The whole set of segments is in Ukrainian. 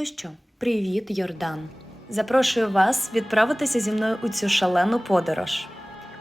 Ну що, привіт, Йордан. Запрошую вас відправитися зі мною у цю шалену подорож.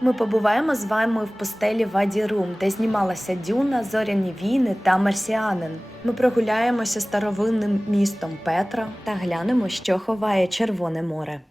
Ми побуваємо з вами в постелі Ваді Рум, де знімалася Дюна, Зоряні війни та Марсіанин. Ми прогуляємося старовинним містом Петра та глянемо, що ховає Червоне море.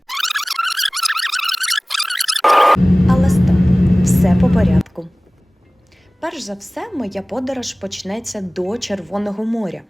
Але стоп, все по порядку. Перш за все, моя подорож почнеться до Червоного моря.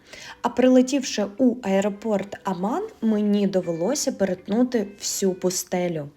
А прилетівши у аеропорт Аман, мені довелося перетнути всю пустелю.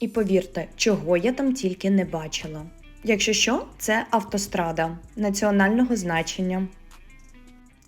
І повірте, чого я там тільки не бачила. Якщо що, це автострада національного значення.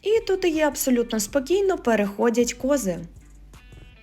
І тут її абсолютно спокійно переходять кози.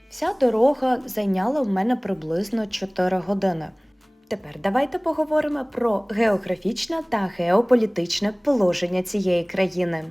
Вся дорога зайняла в мене приблизно 4 години. Тепер давайте поговоримо про географічне та геополітичне положення цієї країни.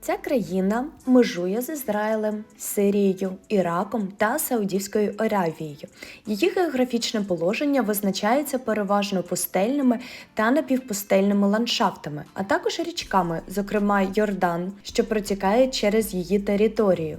Ця країна межує з Ізраїлем, Сирією, Іраком та Саудівською Аравією. Її географічне положення визначається переважно пустельними та напівпустельними ландшафтами, а також річками, зокрема Йордан, що протікає через її територію.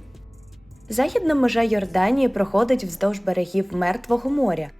Західна межа Йорданії проходить вздовж берегів Мертвого моря.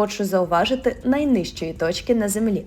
Хочу зауважити найнижчої точки на землі.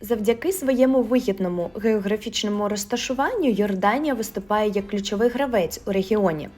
Завдяки своєму вигідному географічному розташуванню Йорданія виступає як ключовий гравець у регіоні.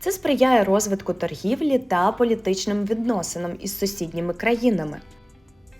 Це сприяє розвитку торгівлі та політичним відносинам із сусідніми країнами.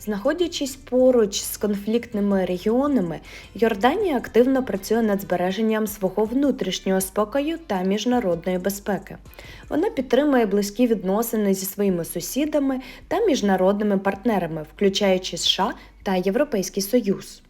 Знаходячись поруч з конфліктними регіонами, Йорданія активно працює над збереженням свого внутрішнього спокою та міжнародної безпеки. Вона підтримує близькі відносини зі своїми сусідами та міжнародними партнерами, включаючи США та Європейський Союз.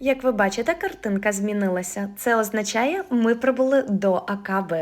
Як ви бачите, картинка змінилася. Це означає, ми прибули до АКБ.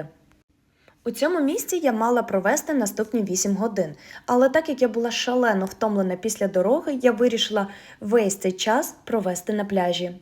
У цьому місці я мала провести наступні 8 годин, але так як я була шалено втомлена після дороги, я вирішила весь цей час провести на пляжі.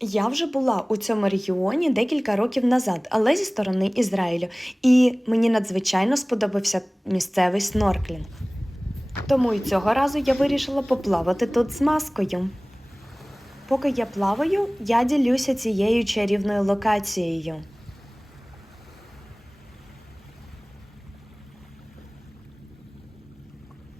Я вже була у цьому регіоні декілька років назад, але зі сторони Ізраїлю, і мені надзвичайно сподобався місцевий снорклінг. Тому і цього разу я вирішила поплавати тут з маскою. Поки я плаваю, я ділюся цією чарівною локацією.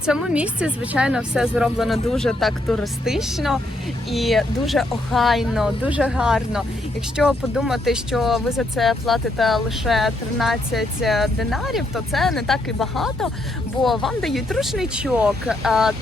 Цьому місці, звичайно, все зроблено дуже так туристично і дуже охайно, дуже гарно. Якщо подумати, що ви за це платите лише 13 динарів, то це не так і багато, бо вам дають рушничок.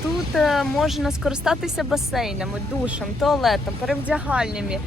Тут е, можна скористатися басейнами, душем, туалетом, перевдягальнями.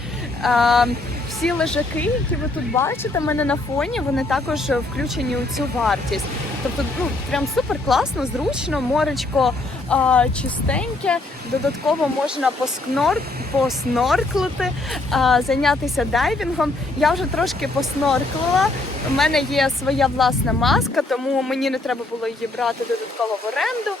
А, Всі лежаки, які ви тут бачите, в мене на фоні, вони також включені у цю вартість. Тобто, ну прям супер класно, зручно, моречко а, чистеньке. Додатково можна поскнор... поснорклити, а, зайнятися дайвінгом. Я вже трошки поснорклила. У мене є своя власна маска, тому мені не треба було її брати додатково в оренду.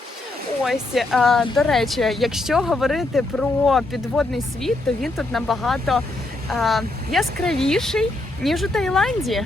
Ось а, до речі, якщо говорити про підводний світ, то він тут набагато яскравіший ніж у Таїланді.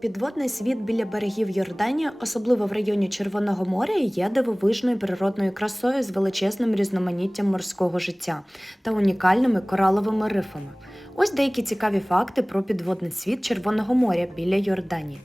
Підводний світ біля берегів Йорданії, особливо в районі Червоного моря, є дивовижною природною красою з величезним різноманіттям морського життя та унікальними кораловими рифами. Ось деякі цікаві факти про підводний світ Червоного моря біля Йорданії.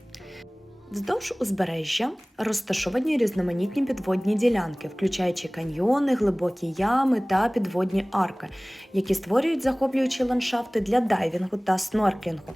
Вздовж узбережжя розташовані різноманітні підводні ділянки, включаючи каньйони, глибокі ями та підводні арки, які створюють захоплюючі ландшафти для дайвінгу та снорклінгу.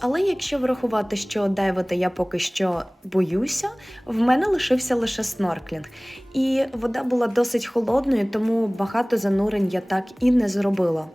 Але якщо врахувати, що дайвити я поки що боюся, в мене лишився лише снорклінг. І вода була досить холодною, тому багато занурень я так і не зробила.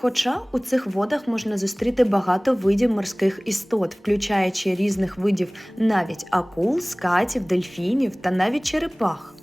Хоча у цих водах можна зустріти багато видів морських істот, включаючи різних видів навіть акул, скатів, дельфінів та навіть черепах.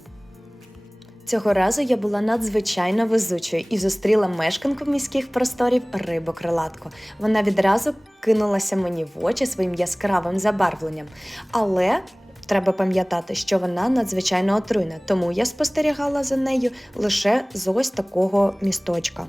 Цього разу я була надзвичайно везучою і зустріла мешканку міських просторів рибокрилатку. Вона відразу кинулася мені в очі своїм яскравим забарвленням. Але треба пам'ятати, що вона надзвичайно отруйна, тому я спостерігала за нею лише з ось такого місточка.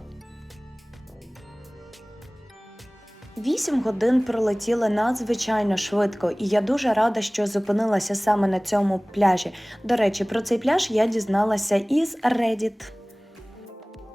Вісім годин пролетіли надзвичайно швидко, і я дуже рада, що зупинилася саме на цьому пляжі. До речі, про цей пляж я дізналася із Reddit.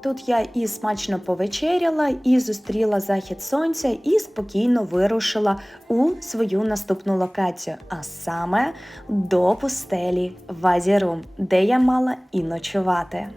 Тут я і смачно повечеряла, і зустріла захід сонця, і спокійно вирушила у свою наступну локацію, а саме до пустелі Вазірум, де я мала і ночувати.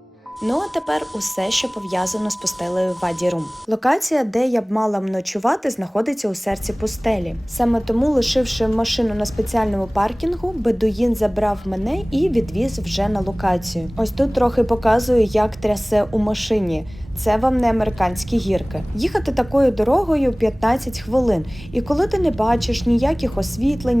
Ну а тепер усе, що пов'язано з пустелею Вадірум. Локація, де я б мала ночувати, знаходиться у серці пустелі. Саме тому, лишивши машину на спеціальному паркінгу, бедуїн забрав мене і відвіз вже на локацію. Ось тут трохи показую, як трясе у машині. Це вам не американські гірки. Їхати такою дорогою 15 хвилин. І коли ти не бачиш ніяких освітлень,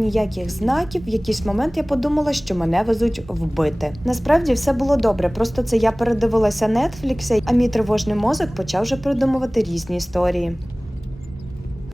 ніяких знаків, в якийсь момент я подумала, що мене везуть вбити. Насправді все було добре, просто це я передивилася Netflix, а мій тривожний мозок почав вже придумувати різні історії.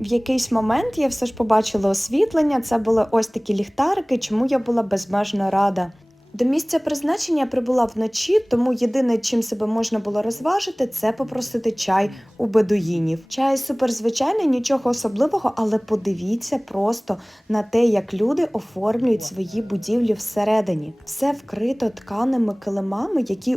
В якийсь момент я все ж побачила освітлення. Це були ось такі ліхтарики, чому я була безмежно рада. До місця призначення я прибула вночі, тому єдине, чим себе можна було розважити, це попросити чай у бедуїнів. Чай суперзвичайний, нічого особливого, але подивіться просто на те, як люди оформлюють свої будівлі всередині. Все вкрито тканими килимами, які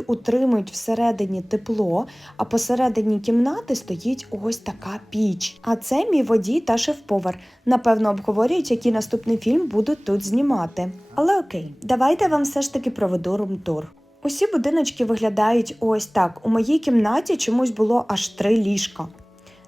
утримують всередині тепло, а посередині кімнати стоїть ось така піч. А це мій водій та шеф-повар. Напевно, обговорюють, який наступний фільм будуть тут знімати. Але окей, давайте вам все ж таки проведу румтур. Усі будиночки виглядають ось так. У моїй кімнаті чомусь було аж три ліжка.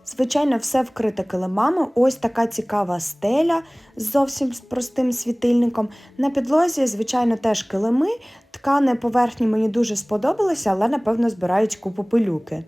Звичайно, все вкрите килимами, ось така цікава стеля з зовсім простим світильником. На підлозі, звичайно, теж килими. Ткани поверхні мені дуже сподобалися, але напевно збирають купу пилюки.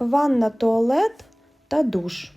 Ванна, туалет та душ.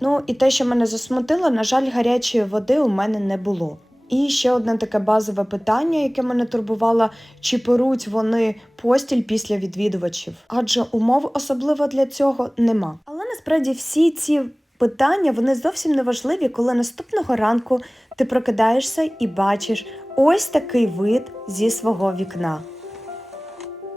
Ну і те, що мене засмутило, на жаль, гарячої води у мене не було. І ще одне таке базове питання, яке мене турбувало, чи перуть вони постіль після відвідувачів, адже умов особливо для цього нема. Але насправді всі ці питання вони зовсім не важливі, коли наступного ранку ти прокидаєшся і бачиш ось такий вид зі свого вікна.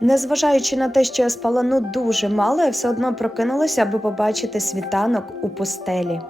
Незважаючи на те, що я спала ну дуже мало, я все одно прокинулася, аби побачити світанок у пустелі.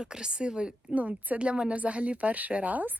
Дуже красиво. Ну, це для мене взагалі перший раз.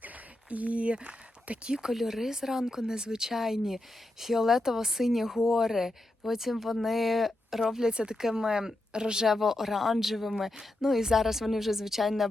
І такі кольори зранку незвичайні, фіолетово-сині гори. Потім вони робляться такими рожево-оранжевими. Ну і зараз вони вже, звичайно, е,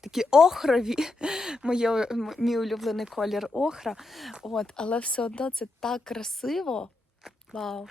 такі охрові. Моє, мій улюблений колір охра. От, але все одно це так красиво. Вау!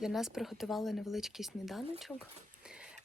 Для нас приготували невеличкий сніданочок.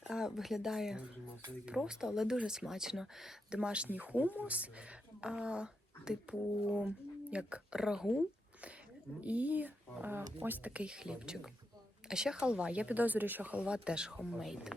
Е, Виглядає просто, але дуже смачно. Домашній хумус, а, типу як рагу, і а, ось такий хлібчик. А ще халва. Я підозрюю, що халва теж хоммейд.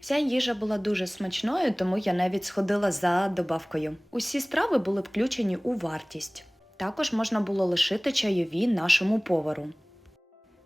Вся їжа була дуже смачною, тому я навіть сходила за добавкою. Усі страви були включені у вартість. Також можна було лишити чайові нашому повару.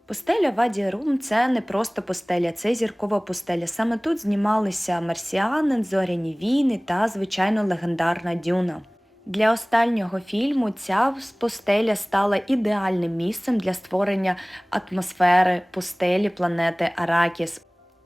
Пустеля Ваді Рум це не просто пустеля, це зіркова пустеля. Саме тут знімалися марсіанин, зоряні війни та, звичайно, легендарна дюна. Для останнього фільму ця пустеля стала ідеальним місцем для створення атмосфери пустелі планети Аракіс.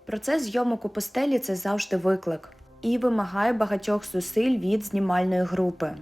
Процес зйомок у пустелі це завжди виклик і вимагає багатьох зусиль від знімальної групи.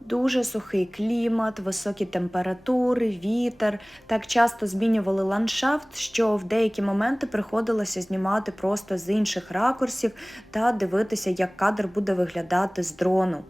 Дуже сухий клімат, високі температури, вітер так часто змінювали ландшафт, що в деякі моменти приходилося знімати просто з інших ракурсів та дивитися, як кадр буде виглядати з дрону.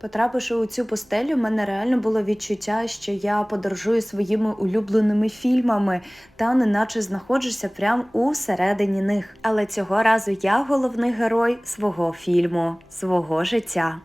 Потрапивши у цю пустелю, в мене реально було відчуття, що я подорожую своїми улюбленими фільмами та неначе знаходжуся прямо у середині них. Але цього разу я головний герой свого фільму, свого життя.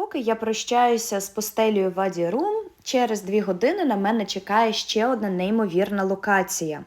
Поки я прощаюся з постелею Ваді Рум, через дві години на мене чекає ще одна неймовірна локація.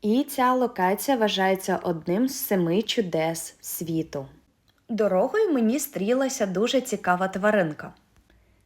І ця локація вважається одним з семи чудес світу. Дорогою мені стрілася дуже цікава тваринка.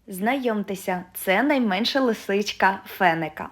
Знайомтеся, це найменша лисичка Фенека.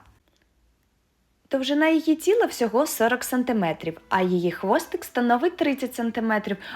Довжина її тіла всього 40 см, а її хвостик становить 30 см,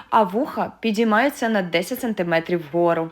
а вуха підіймаються на 10 см вгору.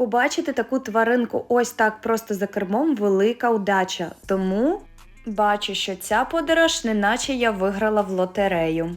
Побачити таку тваринку ось так просто за кермом велика удача, тому бачу, що ця подорож, неначе я виграла в лотерею.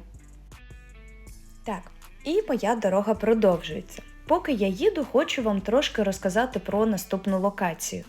Так, і моя дорога продовжується. Поки я їду, хочу вам трошки розказати про наступну локацію.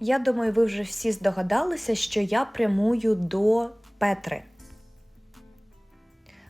Я думаю, ви вже всі здогадалися, що я прямую до Петри.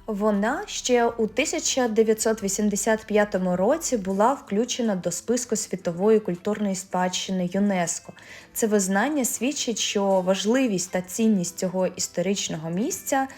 Вона ще у 1985 році була включена до списку світової культурної спадщини ЮНЕСКО. Це визнання свідчить, що важливість та цінність цього історичного місця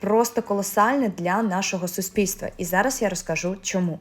просто колосальне для нашого суспільства. І зараз я розкажу чому.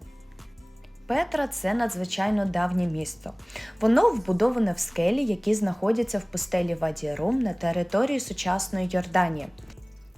Петра це надзвичайно давнє місто. Воно вбудоване в скелі, які знаходяться в пустелі Ваді-Рум на території сучасної Йорданії.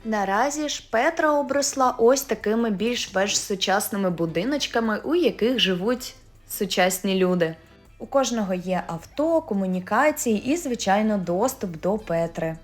Наразі ж Петра обросла ось такими більш-менш сучасними будиночками, у яких живуть сучасні люди. У кожного є авто, комунікації і, звичайно, доступ до Петри.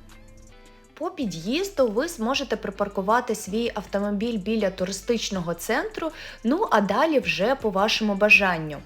По під'їзду ви зможете припаркувати свій автомобіль біля туристичного центру, ну а далі вже по вашому бажанню.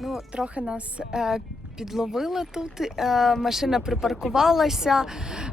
Ну, трохи нас е, підловили тут. Е, машина припаркувалася.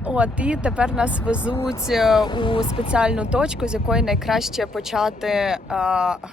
От і тепер нас везуть е, у спеціальну точку, з якої найкраще почати е,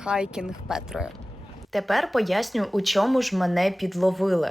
хайкінг Петрою. Тепер поясню, у чому ж мене підловили.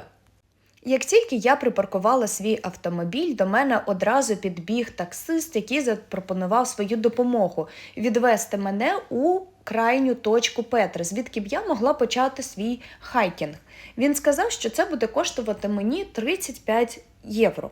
Як тільки я припаркувала свій автомобіль, до мене одразу підбіг таксист, який запропонував свою допомогу відвести мене у крайню точку Петри, звідки б я могла почати свій хайкінг. Він сказав, що це буде коштувати мені 35 євро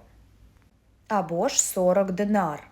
або ж 40 динар.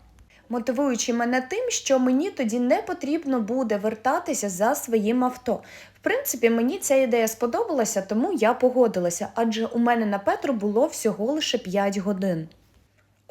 Мотивуючи мене тим, що мені тоді не потрібно буде вертатися за своїм авто. В принципі, мені ця ідея сподобалася, тому я погодилася, адже у мене на Петру було всього лише 5 годин.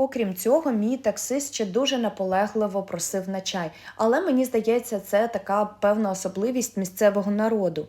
Окрім цього, мій таксист ще дуже наполегливо просив на чай, але мені здається, це така певна особливість місцевого народу.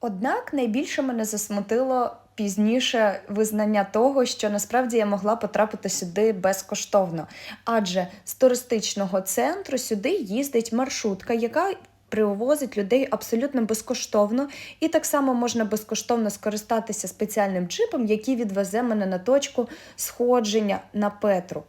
Однак найбільше мене засмутило пізніше визнання того, що насправді я могла потрапити сюди безкоштовно, адже з туристичного центру сюди їздить маршрутка, яка привозить людей абсолютно безкоштовно, і так само можна безкоштовно скористатися спеціальним джипом, який відвезе мене на точку сходження на Петру.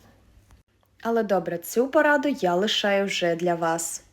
Але добре, цю пораду я лишаю вже для вас.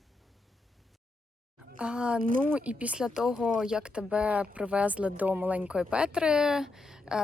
А, ну і після того, як тебе привезли до маленької Петри,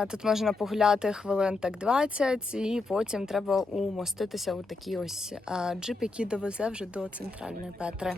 тут можна погуляти хвилин так 20, і потім треба умоститися у такий ось е, джип, який довезе вже до центральної Петри.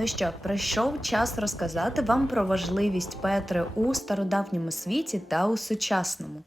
Ну що, прийшов час розказати вам про важливість Петри у стародавньому світі та у сучасному.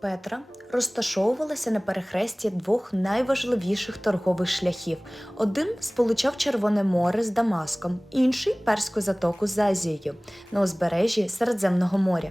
Петра розташовувалася на перехресті двох найважливіших торгових шляхів. Один сполучав Червоне море з Дамаском, інший Перську затоку з Азією на узбережжі Середземного моря.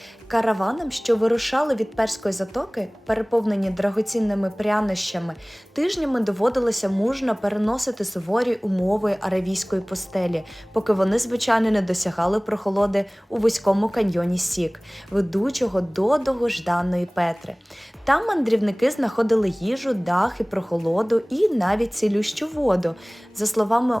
Караванам, що вирушали від Перської затоки, переповнені драгоцінними прянощами, тижнями доводилося мужно переносити суворі умови аравійської постелі, поки вони, звичайно, не досягали прохолоди у вузькому каньйоні Сік, ведучого до довгожданої Петри. Там мандрівники знаходили їжу, дах і прохолоду, і навіть цілющу воду. За словами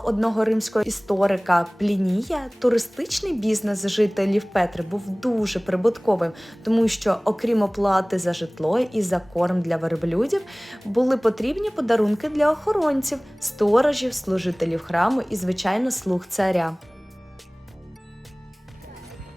одного римського історика Плінія, туристичний бізнес жителів Петри був дуже прибутковим, тому що, окрім оплати за житло і за корм для верблюдів, були потрібні подарунки для охоронців, сторожів, служителів храму і, звичайно, слуг царя.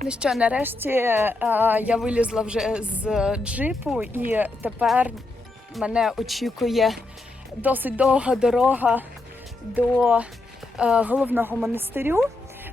Ну що, нарешті е, я вилізла вже з джипу, і тепер мене очікує досить довга дорога до е, головного монастирю.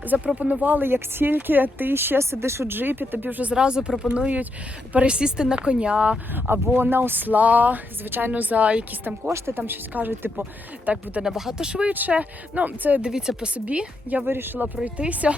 Запропонували, як тільки ти ще сидиш у джипі, тобі вже зразу пропонують пересісти на коня або на осла. Звичайно, за якісь там кошти, там щось кажуть, типу, так буде набагато швидше. Ну, це дивіться по собі. Я вирішила пройтися.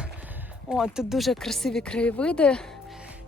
О, тут дуже красиві краєвиди.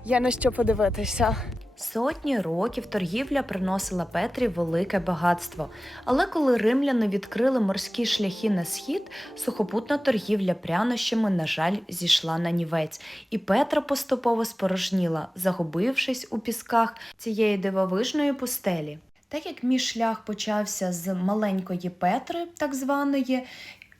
Є на що подивитися. Сотні років торгівля приносила Петрі велике багатство. Але коли римляни відкрили морські шляхи на схід, сухопутна торгівля прянощами, на жаль, зійшла на нівець, і Петра поступово спорожніла, загубившись у пісках цієї дивовижної пустелі. Так як мій шлях почався з маленької Петри, так званої,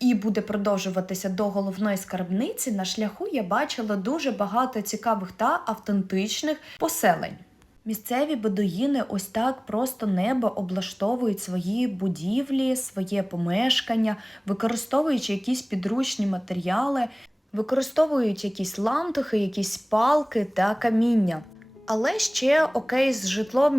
і буде продовжуватися до головної скарбниці, на шляху я бачила дуже багато цікавих та автентичних поселень. Місцеві бедуїни ось так просто небо облаштовують свої будівлі, своє помешкання, використовуючи якісь підручні матеріали, використовують якісь лантухи, якісь палки та каміння. Але ще окей, з житлом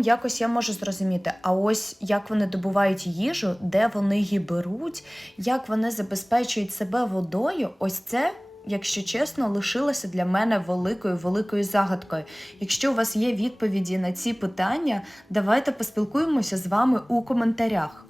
якось я можу зрозуміти. А ось як вони добувають їжу, де вони її беруть, як вони забезпечують себе водою, ось це якщо чесно, лишилося для мене великою великою загадкою. Якщо у вас є відповіді на ці питання, давайте поспілкуємося з вами у коментарях.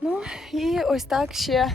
Ну і ось так ще,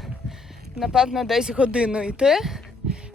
напевно, десь годину йти.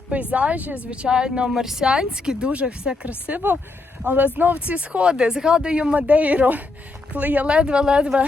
Пейзажі, звичайно, марсіанські, дуже все красиво. Але знов ці сходи, згадую Мадейру, коли я ледве-ледве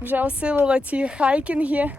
вже осилила ці хайкінги.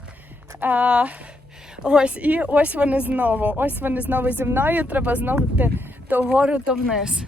А, Ось і ось вони знову. Ось вони знову зі мною. Треба знову йти то вгору, то вниз.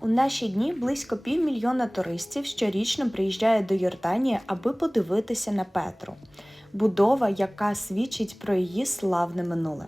У наші дні близько півмільйона туристів щорічно приїжджає до Йорданії, аби подивитися на Петру, будова, яка свідчить про її славне минуле.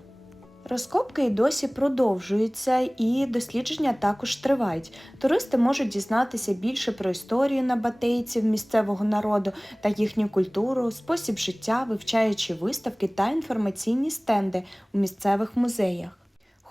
Розкопки й досі продовжуються, і дослідження також тривають. Туристи можуть дізнатися більше про історію набатейців місцевого народу та їхню культуру, спосіб життя, вивчаючи виставки та інформаційні стенди у місцевих музеях.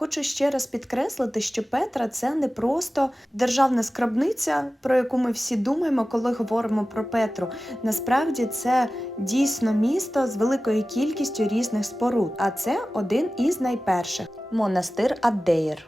Хочу ще раз підкреслити, що Петра це не просто державна скрабниця, про яку ми всі думаємо, коли говоримо про Петру. Насправді це дійсно місто з великою кількістю різних споруд, а це один із найперших монастир Аддеїр.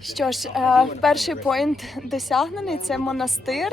Що ж, е, перший поінт досягнений це монастир.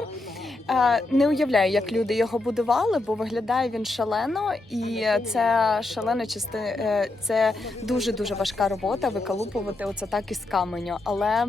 Е, Не уявляю, як люди його будували, бо виглядає він шалено, і це шалена частина, це дуже дуже важка робота виколупувати оце так із каменю. Але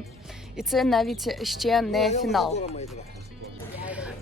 і це навіть ще не фінал.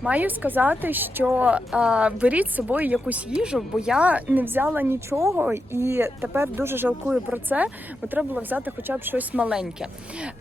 Маю сказати, що е, беріть з собою якусь їжу, бо я не взяла нічого і тепер дуже жалкую про це, бо треба було взяти хоча б щось маленьке.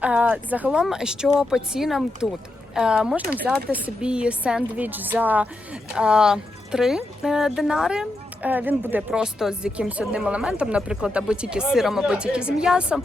Е, загалом, що по цінам тут? Е, можна взяти собі сендвіч за е, 3 е, динари. Він буде просто з якимось одним елементом, наприклад, або тільки з сиром, або тільки з м'ясом.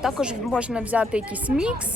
Також можна взяти якийсь мікс,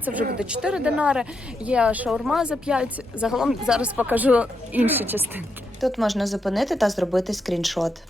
це вже буде 4 динари. Є шаурма за 5. Загалом зараз покажу інші частинки. Тут можна зупинити та зробити скріншот.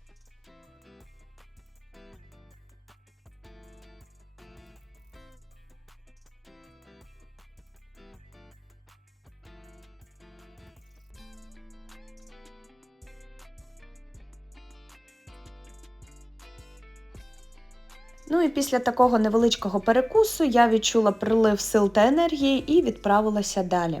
Ну і після такого невеличкого перекусу я відчула прилив сил та енергії і відправилася далі.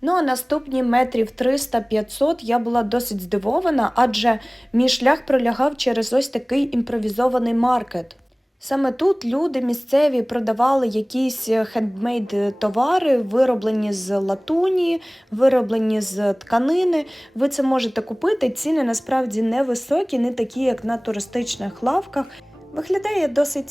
Ну а наступні метрів 300-500 я була досить здивована, адже мій шлях пролягав через ось такий імпровізований маркет. Саме тут люди місцеві продавали якісь хендмейд товари, вироблені з латуні, вироблені з тканини. Ви це можете купити. Ціни насправді невисокі, не такі, як на туристичних лавках. Виглядає досить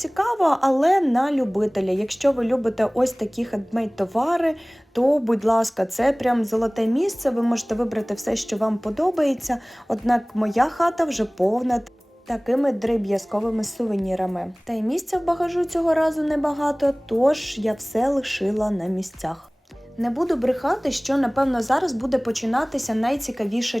цікаво, але на любителя. Якщо ви любите ось такі хендмейд товари, то, будь ласка, це прям золоте місце. Ви можете вибрати все, що вам подобається. Однак моя хата вже повна такими дріб'язковими сувенірами. Та й місця в багажу цього разу небагато, тож я все лишила на місцях. Не буду брехати, що напевно зараз буде починатися найцікавіша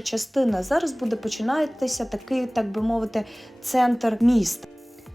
частина. Зараз буде починатися такий, так би мовити, центр міста.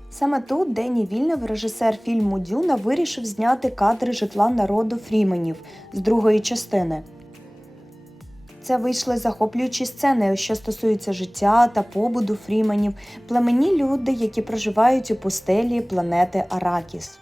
Саме тут Дені Вільнев, режисер фільму Дюна, вирішив зняти кадри житла народу Фріменів з другої частини. Це вийшли захоплюючі сцени, що стосуються життя та побуду Фріменів, племені люди, які проживають у пустелі планети Аракіс.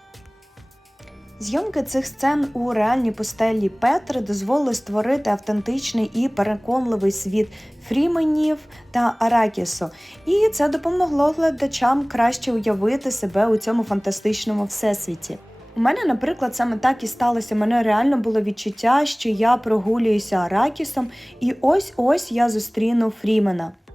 Зйомки цих сцен у реальній пустелі Петри дозволили створити автентичний і переконливий світ Фріменів та Аракісу, і це допомогло глядачам краще уявити себе у цьому фантастичному всесвіті. У мене, наприклад, саме так і сталося. Мене реально було відчуття, що я прогулююся Аракісом, і ось ось я зустріну Фрімена,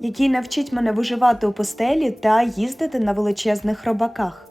який навчить мене виживати у пустелі та їздити на величезних робаках.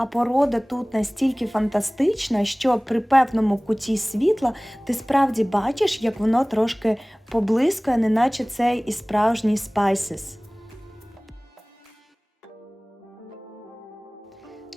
А порода тут настільки фантастична, що при певному куті світла ти справді бачиш, як воно трошки поблискує, неначе це і справжній спайсис.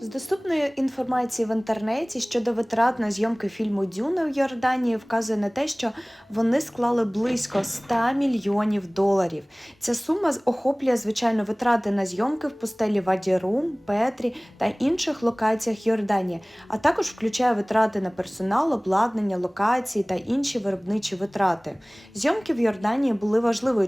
З доступної інформації в інтернеті щодо витрат на зйомки фільму Дюна в Йорданії вказує на те, що вони склали близько 100 мільйонів доларів. Ця сума охоплює звичайно витрати на зйомки в пустелі Ваді Рум, Петрі та інших локаціях Йорданії, а також включає витрати на персонал, обладнання, локації та інші виробничі витрати. Зйомки в Йорданії були важливою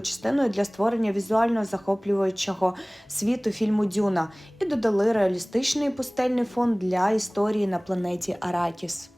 частиною для створення візуально захоплюючого світу фільму Дюна і додали реалістичний пустельний фон для історії на планеті Аракіс.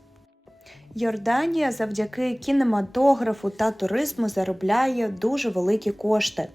Йорданія завдяки кінематографу та туризму заробляє дуже великі кошти.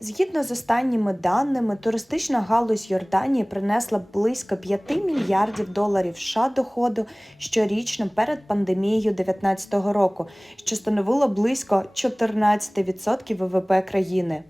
Згідно з останніми даними, туристична галузь Йорданії принесла близько 5 мільярдів доларів США доходу щорічно перед пандемією 2019 року, що становило близько 14% ВВП країни.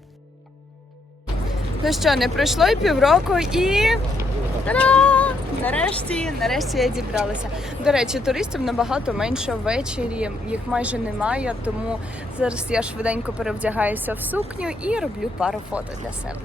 Ну що, не пройшло і півроку і. Та-да! Нарешті, нарешті я дібралася. До речі, туристів набагато менше ввечері, їх майже немає, тому зараз я швиденько перевдягаюся в сукню і роблю пару фото для себе.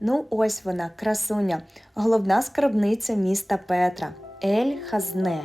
Ну, ось вона, красуня, головна скарбниця міста Петра Ель Хазне.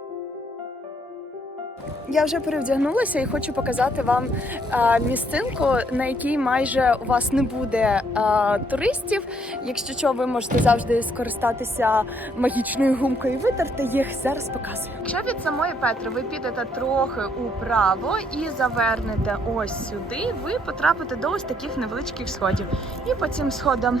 Я вже перевдягнулася і хочу показати вам а, місцинку, на якій майже у вас не буде а, туристів. Якщо що, ви можете завжди скористатися магічною гумкою і витерти їх. Зараз показую. Якщо від самої Петри ви підете трохи управо і завернете ось сюди, ви потрапите до ось таких невеличких сходів. І по цим сходам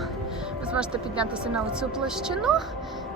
ви зможете піднятися на оцю площину.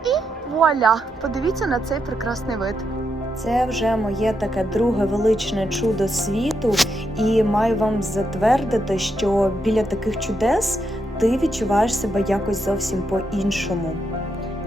І вуаля! Подивіться на цей прекрасний вид. Це вже моє таке друге величне чудо світу, і маю вам затвердити, що біля таких чудес ти відчуваєш себе якось зовсім по-іншому.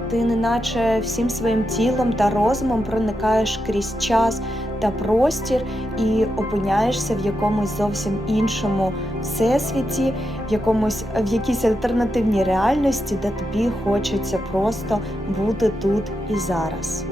Ти неначе всім своїм тілом та розумом проникаєш крізь час та простір і опиняєшся в якомусь зовсім іншому всесвіті, в якомусь в якійсь альтернативній реальності, де тобі хочеться просто бути тут і зараз.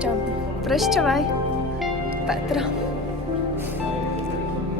Що, прощавай, Петра.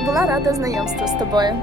Була рада знайомству з тобою.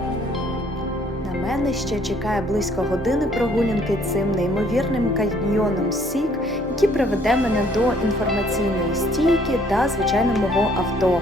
На мене ще чекає близько години прогулянки цим неймовірним каньйоном Сік, який приведе мене до інформаційної стійки та, звичайно, мого авто.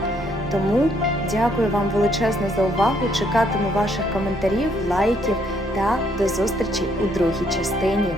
Тому дякую вам величезно за увагу. Чекатиму ваших коментарів, лайків та до зустрічі у другій частині.